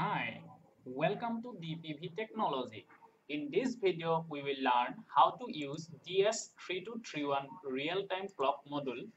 Hi, welcome to DPV Technology. In this video, we will learn how to use DS3231 real-time clock module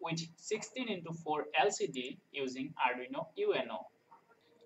with 16 into 4 LCD using Arduino UNO.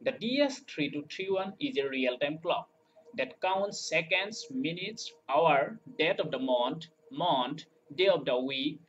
The DS3231 is a real-time clock that counts seconds, minutes, hour, date of the month, month, day of the week,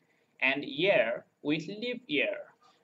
and year with leap year.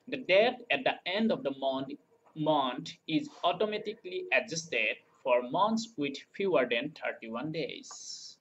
The date at the end of the month month is automatically adjusted for months with fewer than 31 days.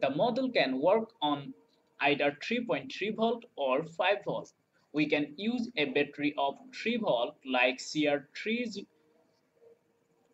The model can work on either 3.3 volt or 5 volt. We can use a battery of 3 volt like CR3025,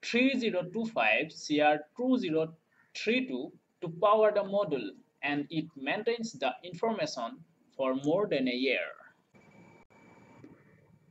CR2032 to power the model and it maintains the information for more than a year.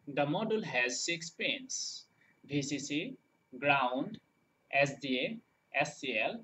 The module has six pins VCC, ground, SDA, SCL,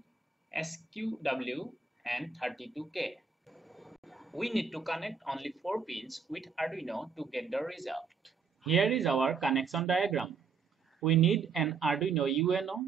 SQW, and 32K. We need to connect only four pins with Arduino to get the result. Here is our connection diagram. We need an Arduino UNO,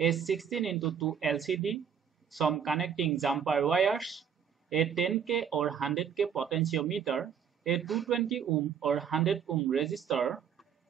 a 16 into 2 LCD, some connecting jumper wires, a 10K or 100K potentiometer, a 220 ohm or 100 ohm resistor,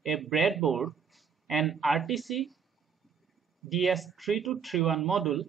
a breadboard, an RTC DS3231 module,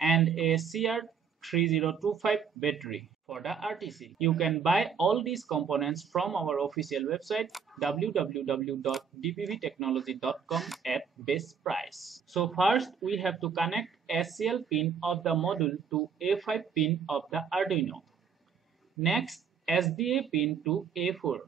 and a CR3025 battery for the RTC. You can buy all these components from our official website www.dpvtechnology.com at best price. So first we have to connect SCL pin of the module to A5 pin of the Arduino. Next SDA pin to A4,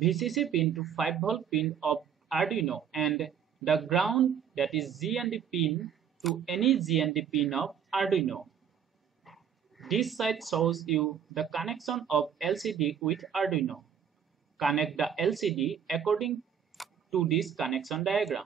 VCC pin to 5 volt pin of Arduino and the ground that is GND pin to any GND pin of Arduino. This side shows you the connection of LCD with Arduino. Connect the LCD according to this connection diagram.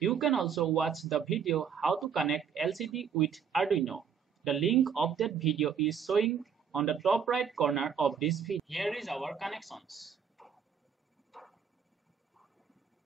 You can also watch the video how to connect LCD with Arduino. The link of that video is showing on the top right corner of this video. Here is our connections.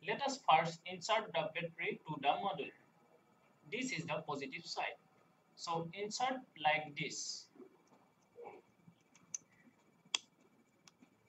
Let us first insert the battery to the module. This is the positive side. So insert like this.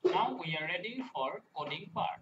Now we are ready for coding part.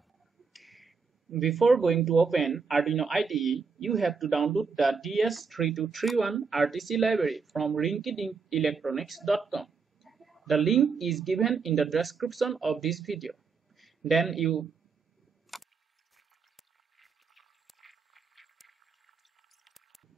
Before going to open Arduino IDE, you have to download the DS3231 RTC library from rinkydinkelectronics.com. The link is given in the description of this video. Then you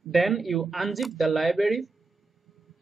then you unzip the library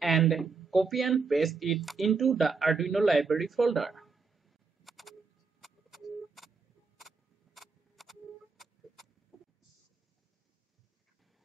and copy and paste it into the Arduino library folder.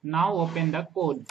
Now open the code.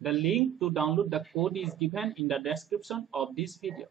The link to download the code is given in the description of this video.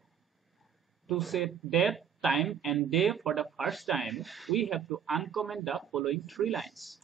To set date, time and day for the first time, we have to uncomment the following three lines.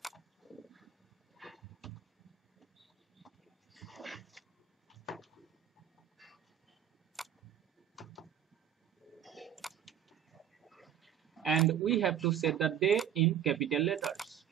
And we have to set the day in capital letters.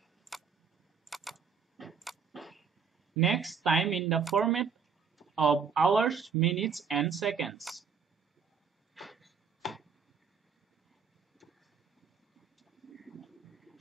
Next, time in the format of hours, minutes and seconds.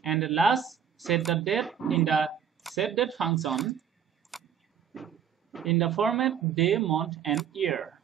And last set the date in the set date function in the format day, month and year.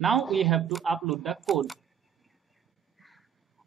Now we have to upload the code.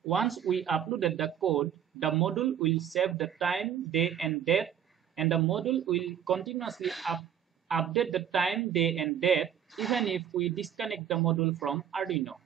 Once we uploaded the code, the module will save the time, day and date and the module will continuously up, update the time, day and date even if we disconnect the module from Arduino.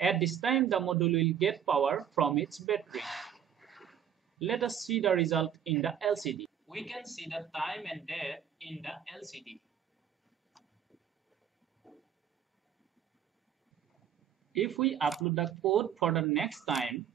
At this time, the module will get power from its battery. Let us see the result in the LCD. We can see the time and date in the LCD. If we upload the code for the next time,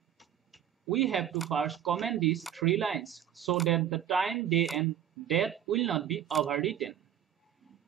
we have to first comment these three lines so that the time, day and date will not be overwritten.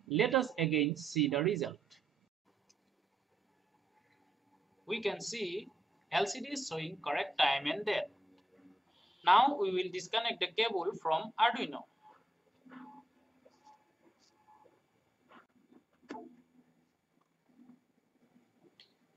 Let us again see the result. We can see LCD is showing correct time and date. Now we will disconnect the cable from Arduino.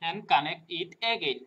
and connect it again.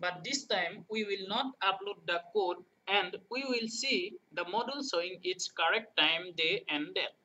But this time we will not upload the code and we will see the module showing its correct time, day and date.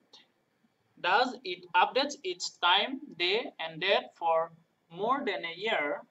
Thus it updates its time, day and date for more than a year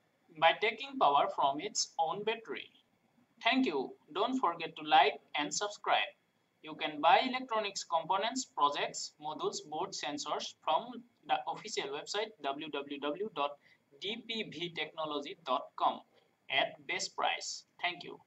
by taking power from its own battery. Thank you. Don't forget to like and subscribe. You can buy electronics components, projects, modules, board sensors from the official website www.dpvtechnology.com at best price. Thank you.